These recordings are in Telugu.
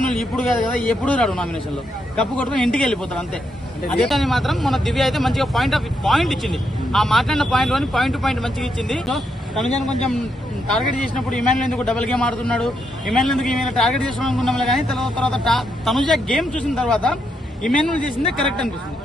ఇమాన్యుల్ ఇప్పుడు కాదు కదా ఎప్పుడు రాడు నామినేషన్లో. కప్పు కొట్టుకుని ఇంటికి వెళ్ళిపోతాడు అంతే. అదే కానీ మాత్రం మన దివ్య అయితే మంచిగా పాయింట్ ఆఫ్ పాయింట్ ఇచ్చింది. ఆ మాట్లాడిన పాయింట్లోని పాయింట్ పాయింట్ మంచిగా ఇచ్చింది. సో తనుజాన్ కొంచెం టార్గెట్ చేసినప్పుడు ఇమాన్యుల్ ఎందుకు డబుల్ గేమ్ ఆడుతున్నాడు? ఇమాన్యుల్ ఎందుకు ఈమె టార్గెట్ చేసిన అనుకున్నాం కానీ తర్వాత తర్వాత తనుజ గేమ్ చూసిన తర్వాత ఇమాన్యుల్ చేసిందే కరెక్ట్ అనిపిస్తుంది.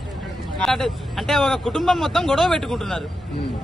అంటే- ఒక కుటుంబం మొత్తం గొడవ పెట్టుకుంటున్నారు.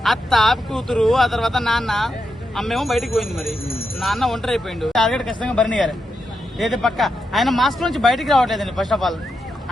అత్త కూతురు ఆ తర్వాత నాన్న అమ్మేమో బయటికి పోయింది మరి. నాన్న ఒంటరి అయిపోయిండు. టార్గెట్ ఖచ్చితంగా భరణి గారు. ఏదైతే పక్క. ఆయన మాస్క్ నుంచి బయటికి రావట్లేదండి ఫస్ట్ ఆఫ్ ఆల్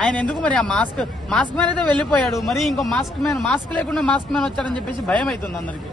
ఆయన ఎందుకు మరి ఆ మాస్క్? మాస్క్ మ్యాన్ అయితే వెళ్ళిపోయాడు. మరి ఇంకో మాస్క్ మ్యాన్ మాస్క్ లేకుండా మాస్క్ మ్యాన్ వచ్చాడని చెప్పేసి భయం అవుతుంది అందరికి.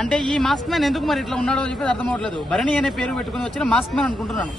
అంటే ఈ మాస్క్ మ్యాన్ ఎందుకు మరి ఇట్లా ఉన్నాడో చెప్పేసి అర్థం అవ్వట్లేదు. భరణి అనే పేరు పెట్టుకుని వచ్చిన మాస్క్ మ్యాన్ అనుకుంటున్నాను.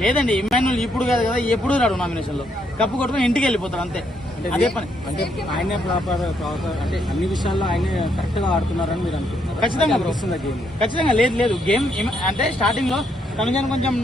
లేదండి ఇమాన్యుల్ ఇప్పుడు కాదు కదా ఎప్పుడు రాడు నామినేషన్లో. కప్పు కొట్టుకుని ఇంటికి వెళ్ళిపోతాడు అంతే. అదే పని. అంటే ఆయనే ప్రాపర్ ప్రాపర్ అంటే అన్ని విషయాల్లో ఆయనే కరెక్ట్గా ఆడుతున్నారని మీరు అనుకుంటున్నారు. ఖచ్చితంగా వస్తుంది గేమ్? ఖచ్చితంగా లేదు లేదు. గేమ్ అంటే స్టార్టింగ్లో తనుజాన్ కొంచెం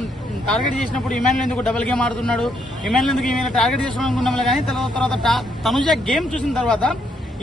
టార్గెట్ చేసినప్పుడు ఇమాన్యుల్ ఎందుకు డబుల్ గేమ్ ఆడుతున్నాడు? ఇమాన్యుల్ ఎందుకు ఈమె టార్గెట్ చేసిన అనుకున్నాం కానీ తర్వాత తర్వాత తనుజ గేమ్ చూసిన తర్వాత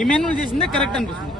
ఇమాన్యుల్ చేసిందే కరెక్ట్ అనిపిస్తుంది.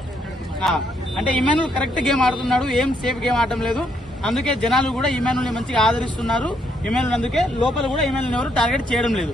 అంటే ఇమాన్యుల్ కరెక్ట్ గేమ్ ఆడుతున్నాడు ఏం సేఫ్ గేమ్ ఆడటం లేదు. అందుకే జనాలు కూడా ఇమాన్యుల్ మంచిగా ఆదరిస్తున్నారు ఇమాన్యుల్ అందుకే లోపల కూడా ఇమాన్యుల్ ఎవరు టార్గెట్ చేయడం లేదు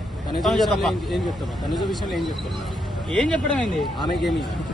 ఏం- చెప్తారు ఏం చెప్పడం ఏంది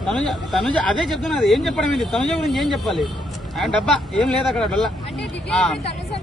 తనుజ తనుజ అదే చెప్తున్నది ఏం చెప్పడం ఏంది తనుజ గురించి ఏం చెప్పాలి ఆ డబ్బా ఏం లేదు అక్కడ డల్లా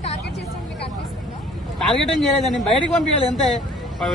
టార్గెట్ చేస్తాను మీకు అనిపిస్తుందా టార్గెట్ ఏం చేయలేదండి బయటికి పంపించాలి అంతే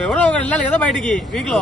ఎవరో ఒకరు వెళ్ళాలి కదా బయటికి వీక్లో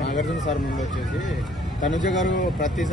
నాగార్జున సార్ ముందు వచ్చేసి తనుజ గారు ప్రతి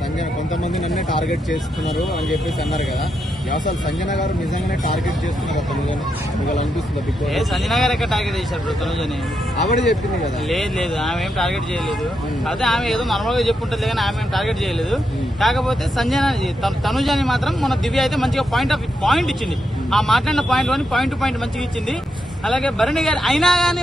సంజన కొంతమంది నన్నే టార్గెట్ చేస్తున్నారు అని చెప్పేసి అన్నారు కదా. అసలు సంజన గారు నిజంగానే టార్గెట్ చేస్తున్నారు తనుజని? మీకు అనిపిస్తుంది సంజన గారు ఎక్కడ టార్గెట్ చేశారు తనుజని? ఆవిడ చెప్పింది కదా. లేదు లేదు ఆమె ఏం టార్గెట్ చేయలేదు. అదే ఆమె ఏదో నార్మల్గా చెప్పుంటది కానీ ఆమె ఏం టార్గెట్ చేయలేదు. కాకపోతే సంజన తను- తనుజని మాత్రం మన దివ్య అయితే మంచిగా పాయింట్ ఆఫ్ పాయింట్ ఇచ్చింది. ఆ మాట్లాడిన పాయింట్లోని పాయింట్ టు పాయింట్ మంచిగా ఇచ్చింది. అలాగే భరణి గారు అయినా కానీ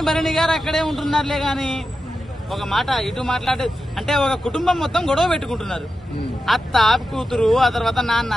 భరణి గారు అక్కడే ఉంటున్నారులే కానీ ఒక మాట ఇటు మాట్లాడే. అంటే ఒక కుటుంబం మొత్తం గొడవ పెట్టుకుంటున్నారు. అత్త కూతురు ఆ తర్వాత నాన్న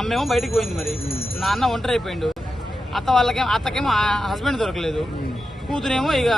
అమ్మేమో బయటికి పోయింది మరి. నాన్న ఒంటరి అయిపోయిండు అత్త వాళ్ళకేమో అత్తకేమో హస్బెండ్ దొరకలేదు. కూతురేమో ఇక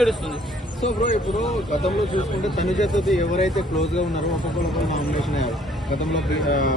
ఏడుస్తుంది. సో బ్రో ఇప్పుడు గతంలో చూసుకుంటే తనుజతో ఎవరైతే క్లోజ్గా ఉన్నారో ఒక్కొక్కరు నామినేషన్ అయ్యారు. గతంలో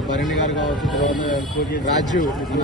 భరణి గారు కావచ్చు తర్వాత రాజు మన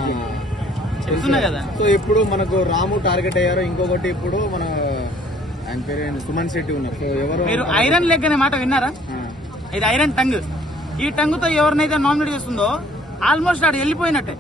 చెప్తున్నా కదా. సో ఇప్పుడు మనకు రాము టార్గెట్ అయ్యారు. ఇంకొకటి ఇప్పుడు మన ఆయన పేరు? సుమన్ శెట్టి ఉన్నారు. సో ఎవరు మీరు ఐరన్ లెగ్ అనే మాట విన్నారా? ఇది ఐరన్ టంగ్. ఈ టంగ్తో ఎవరినైతే నామినేట్ చేస్తుందో ఆల్మోస్ట్ ఆడు వెళ్ళిపోయినట్టే.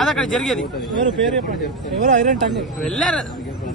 అది అక్కడ జరిగేది. ఎవరు పేరు చెప్పండి. ఎవరు ఐరన్ టంగ్? వెళ్ళారు.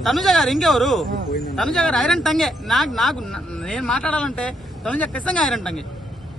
తనుజ గారు ఇంకెవరు? తనుజ గారు ఐరన్ టంగే. నాకు నాకు నేను మాట్లాడాలంటే తనుజ ఖచ్చితంగా ఐరన్ టంగే.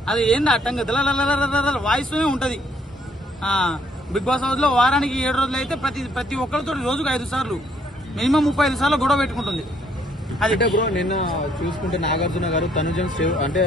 అది ఏంది ఆ టంగ్? వాయిస్ ఉంటది. ఆ, బిగ్ బాస్ హౌస్లో వారానికి ఏడు రోజులు అయితే ప్రతి ప్రతి ఒక్కరితో రోజుకు ఐదు సార్లు మినిమం ముప్పై ఐదు సార్లు గొడవ పెట్టుకుంటుంది. అంటే బ్రో నిన్న చూసుకుంటే నాగార్జున గారు తనుజన్ సేవ్ అంటే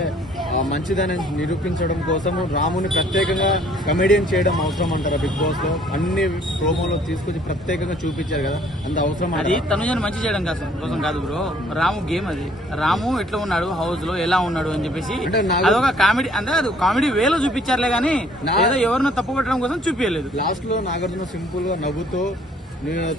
మంచిదని నిరూపించడం కోసం రాముని ప్రత్యేకంగా కమెడియన్ చేయడం అవసరం అంటారా బిగ్ బాస్లో? అన్ని ప్రోమోలో తీసుకొచ్చి ప్రత్యేకంగా చూపించారు కదా అంత అవసరం అది? తనుజను మంచి చేయడం కోసం కోసం కాదు బ్రో రాము గేమ్ అది. రాము ఎట్లా ఉన్నాడు హౌస్లో ఎలా ఉన్నాడు అని చెప్పేసి అదొక కామెడీ అంటే అది కామెడీ వేలో చూపించారులే కానీ నా- ఏదో ఎవరినో తప్పు పెట్టడం కోసం చూపించలేదు లాస్ట్లో నాగార్జున సింపుల్గా నవ్వుతూ "నీ-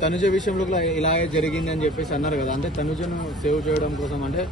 తనుజ విషయంలో ఇలాగే జరిగింది అని చెప్పేసి అన్నారు కదా. అంటే తనుజను సేవ్ చేయడం కోసం అంటే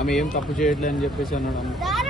ఆమె ఏం తప్పు చేయట్లేదు అని చెప్పేసి అన్నాడు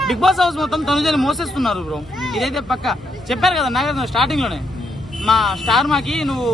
బిగ్ బాస్ హౌస్ మొత్తం తనుజని మోసేస్తున్నారు బ్రో. ఇదైతే పక్క. చెప్పారు కదా నాగార్జున స్టార్టింగ్లోనే మా స్టార్ మాకి నువ్వు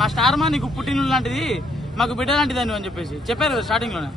మా స్టార్ మా నీకు పుట్టిన లాంటిది మాకు బిడ్డ లాంటిది అని చెప్పేసి. చెప్పారు కదా స్టార్టింగ్లోనే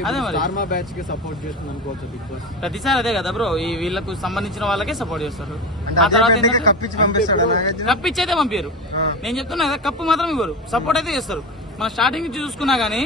అదే మరి. స్టార్మా బ్యాచ్కి సపోర్ట్ చేస్తుంది అనుకోవచ్చు బిగ్ బాస్ ప్రతిసారి అదే కదా బ్రో ఈ వీళ్ళకు సంబంధించిన వాళ్ళకే సపోర్ట్ చేస్తారు. ఆ తర్వాత కప్పు ఇచ్చైతే పంపారు నేను చెప్తున్నా కదా కప్పు మాత్రం ఇవ్వరు. సపోర్ట్ అయితే చేస్తారు. మన స్టార్టింగ్ నుంచి చూసుకున్నా గానీ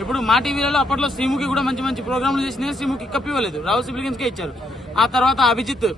ఇప్పుడు మా టీవీలలో అప్పట్లో శ్రీముఖి కూడా మంచి మంచి ప్రోగ్రాంలు చేసిన శ్రీముఖి కప్పు ఇవ్వలేదు. రావు సిబ్లిగన్స్ కే ఇచ్చారు. ఆ తర్వాత అభిజిత్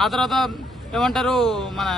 ఆ తర్వాత ఏమంటారు మన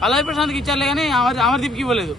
పల్లవి ప్రశాంత్కి ఇచ్చారులే కానీ అమర్ అమర్దీప్కి ఇవ్వలేదు.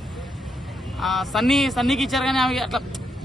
ఆ, సన్నీ సన్నీకి ఇచ్చారు కానీ అట్లా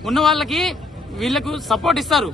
ఉన్న వాళ్ళకి వీళ్ళకు సపోర్ట్ ఇస్తారు.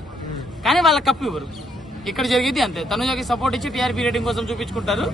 కానీ వాళ్ళకి కప్పు ఇవ్వరు. ఇక్కడ జరిగేది అంతే. తనుజకి సపోర్ట్ ఇచ్చి టీఆర్పీ రేటింగ్ కోసం చూపించుకుంటారు.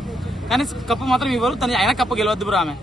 కానీ కప్పు మాత్రం ఇవ్వరు. తను అయినా కప్పు గెలవద్దు బ్రో ఆమె.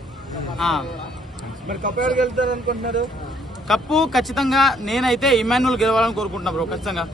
కప్పు ఖచ్చితంగా నేనైతే ఇమాన్యుల్ గెలవాలని కోరుకుంటున్నా బ్రో ఖచ్చితంగా.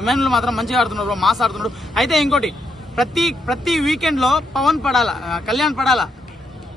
ఇమాన్యుల్ మాత్రం మంచిగా ఆడుతున్నాడు బ్రో మాస్ ఆడుతున్నాడు. అయితే ఇంకోటి ప్రతి ప్రతి వీకెండ్లో పవన్ పడాలా కళ్యాణ్ పడాలా?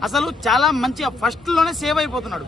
అసలు చాలా మంచిగా ఫస్ట్లోనే సేవ్ అయిపోతున్నాడు.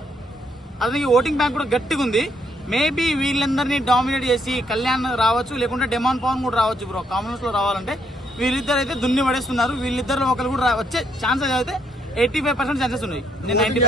అతనికి ఓటింగ్ బ్యాంక్ కూడా గట్టిగా ఉంది మేబీ వీళ్ళందరినీ డామినేట్ చేసి కళ్యాణ్ రావచ్చు లేకుంటే డెమాన్ పవన్ కూడా రావచ్చు బ్రో కామన్స్లో రావాలంటే వీళ్ళిద్దరు అయితే దున్ని పడేస్తున్నారు. వీళ్ళిద్దరు ఒకరు కూడా వచ్చే ఛాన్సెస్ అయితే ఎయిటీ ఫైవ్ పర్సెంట్ ఛాన్సెస్ ఉన్నాయి. నేను నైన్టీ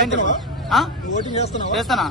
చేస్తానా?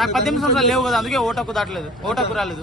నాకు పద్దెనిమిది సంవత్సరాలు లేవు కదా అందుకే ఓటకు దాటలేదు. ఓటకు రాలేదు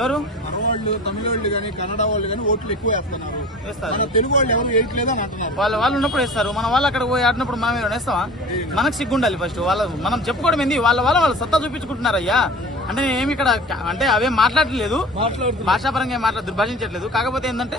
ఎవరు? అరవాళ్ళు తమిళ వాళ్ళు కానీ కన్నడ వాళ్ళు కానీ ఓట్లు ఎక్కువ వేస్తున్నారు. తెలుగు వాళ్ళు ఎవరు వేయట్లేదు అని అంటున్నారు. వాళ్ళు వాళ్ళు ఉన్నప్పుడు వేస్తారు. మన వాళ్ళు అక్కడ పోయి ఆడినప్పుడు మనం ఏమైనా వేస్తామా? మనకు సిగ్గుండాలి ఫస్ట్ వాళ్ళ మనం చెప్పుకోవడం ఏంది? వాళ్ళ వాళ్ళ వాళ్ళు సత్తా చూపించుకుంటున్నారు అయ్యా అంటే నేను ఏమి ఇక్కడ అంటే అవే మాట్లాడలేదు భాషాపరంగా మాట్లా దుర్భాషించట్లేదు. కాకపోతే ఏంటంటే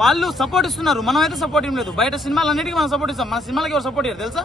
వాళ్ళు సపోర్ట్ ఇస్తున్నారు. మనం అయితే సపోర్ట్ ఇవ్వలేదు బయట సినిమాలు అన్నిటికీ మనం సపోర్ట్ ఇస్తాం. మన సినిమాలకి ఎవరు సపోర్ట్ ఇవ్వరు తెలుసా?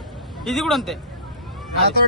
ఇది కూడా అంతే. అతడు